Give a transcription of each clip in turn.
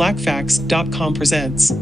BlackFacts.com presents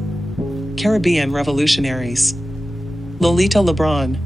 Caribbean Revolutionaries. Lolita Lebron.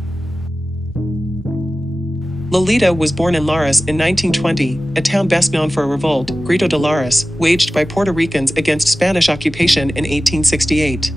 Lolita was born in Lares in 1920, a town best known for a revolt, Grito de Lares, waged by Puerto Ricans against Spanish occupation in 1868.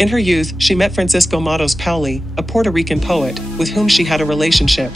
In her youth, she met Francisco Matos Paoli, a Puerto Rican poet, with whom she had a relationship.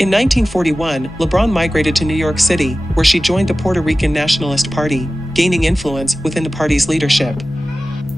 In 1941, Lebron migrated to New York City, where she joined the Puerto Rican Nationalist Party, gaining influence within the party's leadership.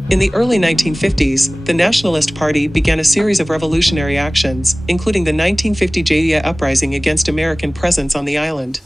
In the early 1950s, the Nationalist Party began a series of revolutionary actions, including the 1950 Jayuya uprising against American presence on the island.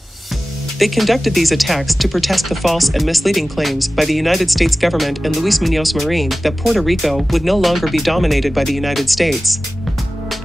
They conducted these attacks to protest the false and misleading claims by the United States government and Luis Muñoz Marin that Puerto Rico would no longer be dominated by the United States.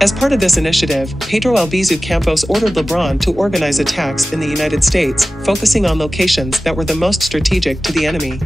As part of this initiative, Pedro Albizu Campos ordered Lebron to organize attacks in the United States, focusing on locations that were the most strategic to the enemy.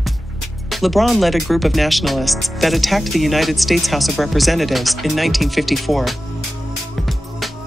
Lebron led a group of nationalists that attacked the United States House of Representatives in 1954.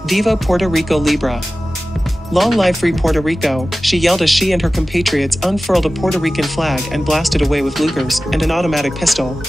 Viva Puerto Rico Libre. Long live free Puerto Rico, she yelled as she and her compatriots unfurled a Puerto Rican flag and blasted away with Lugers and an automatic pistol.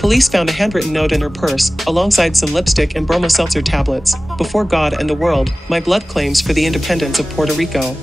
Police found a handwritten note in her purse, alongside some lipstick and bromo seltzer tablets. Before God and the world, my blood claims for the independence of Puerto Rico.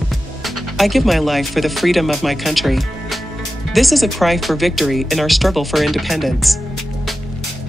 I give my life for the freedom of my country. This is a cry for victory in our struggle for independence.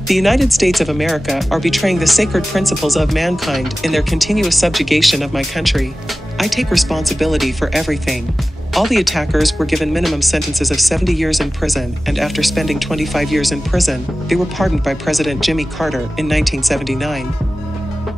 The United States of America are betraying the sacred principles of mankind in their continuous subjugation of my country. I take responsibility for everything. All the attackers were given minimum sentences of 70 years in prison, and after spending 25 years in prison, they were pardoned by President Jimmy Carter in 1979.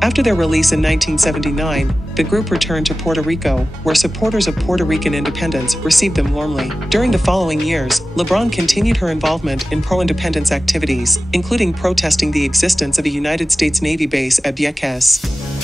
After their release in 1979, the group returned to Puerto Rico, where supporters of Puerto Rican independence received them warmly. During the following years, Lebron continued her involvement in pro independence activities, including protesting the existence of a United States Navy base at Vieques.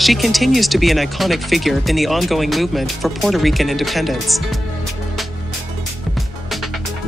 She continues to be an iconic figure in the ongoing movement for Puerto Rican independence.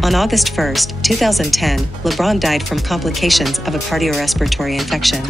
On August 1, 2010, Lebron died from complications of a cardiorespiratory infection.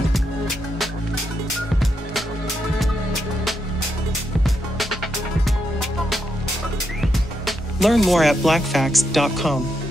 Learn more at blackfacts.com.